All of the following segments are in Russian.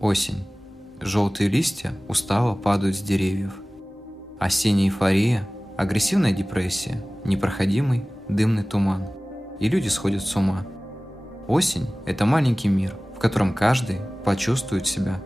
Осень. Желтые листья устало падают с деревьев. Осенняя эйфория, агрессивная депрессия, непроходимый дымный туман. И люди сходят с ума. Осень – это маленький мир, в котором каждый почувствует себя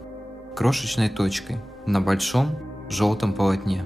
крошечной точкой на большом желтом полотне.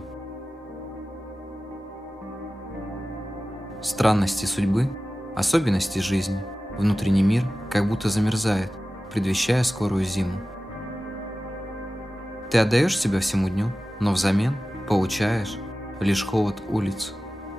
Странности судьбы, особенности жизни, внутренний мир как будто замерзает, предвещая скорую зиму. Ты отдаешь себя всему дню, но взамен получаешь лишь холод улиц.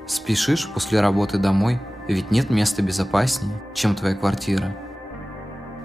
Спешишь после работы домой, ведь нет места безопаснее, чем твоя квартира.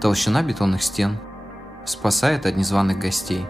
Толщина бетонных стен спасает от незваных гостей.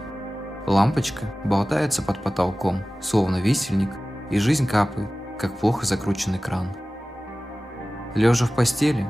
Лампочка болтается под потолком, словно висельник, и жизнь капает, как плохо закрученный кран. Лежа в постели,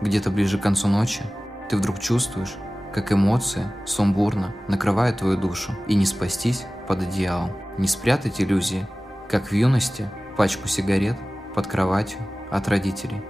где-то ближе к концу ночи, ты вдруг чувствуешь, как эмоция сумбурно накрывает твою душу, и не спастись под одеялом, не спрятать иллюзии, как в юности пачку сигарет под кроватью от родителей.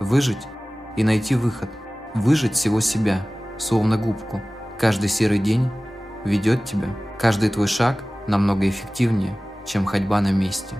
Выжить и найти выход, выжить всего себя, словно губку. Каждый серый день ведет тебя, каждый твой шаг намного эффективнее, чем ходьба на месте.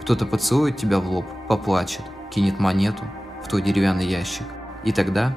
Кто-то поцелует тебя в лоб, поплачет, кинет монету в твой деревянный ящик, и тогда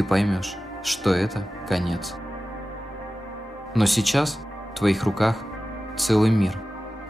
ты поймешь, что это конец. Но сейчас в твоих руках целый мир,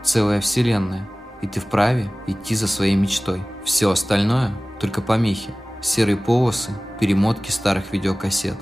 целая вселенная, и ты вправе идти за своей мечтой. Все остальное – только помехи, серые полосы, перемотки старых видеокассет.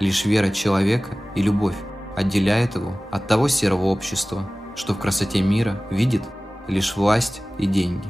Лишь вера человека и любовь отделяет его от того серого общества, что в красоте мира видит лишь власть и деньги,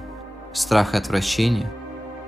страх и отвращение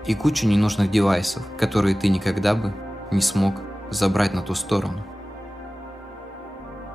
и кучу ненужных девайсов, которые ты никогда бы не смог забрать на ту сторону.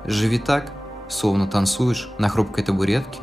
Живи так, словно танцуешь на хрупкой табуретке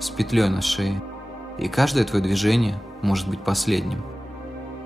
с петлей на шее, и каждое твое движение может быть последним.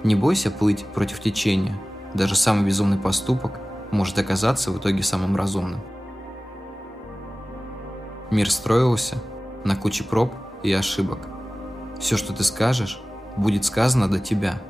Не бойся плыть против течения, даже самый безумный поступок может оказаться в итоге самым разумным. Мир строился на куче проб и ошибок. Все, что ты скажешь, будет сказано до тебя,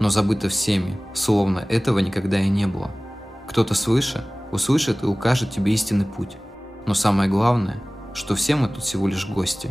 но забыто всеми, словно этого никогда и не было. Кто-то свыше услышит и укажет тебе истинный путь. Но самое главное, что все мы тут всего лишь гости.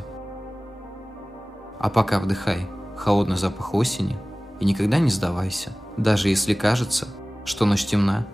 А пока вдыхай холодный запах осени и никогда не сдавайся, даже если кажется, что ночь темна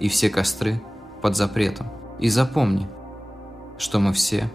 и все костры под запретом. И запомни, что мы все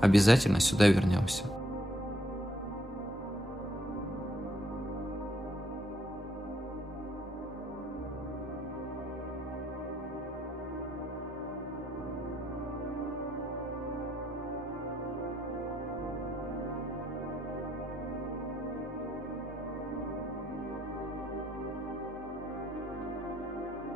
обязательно сюда вернемся.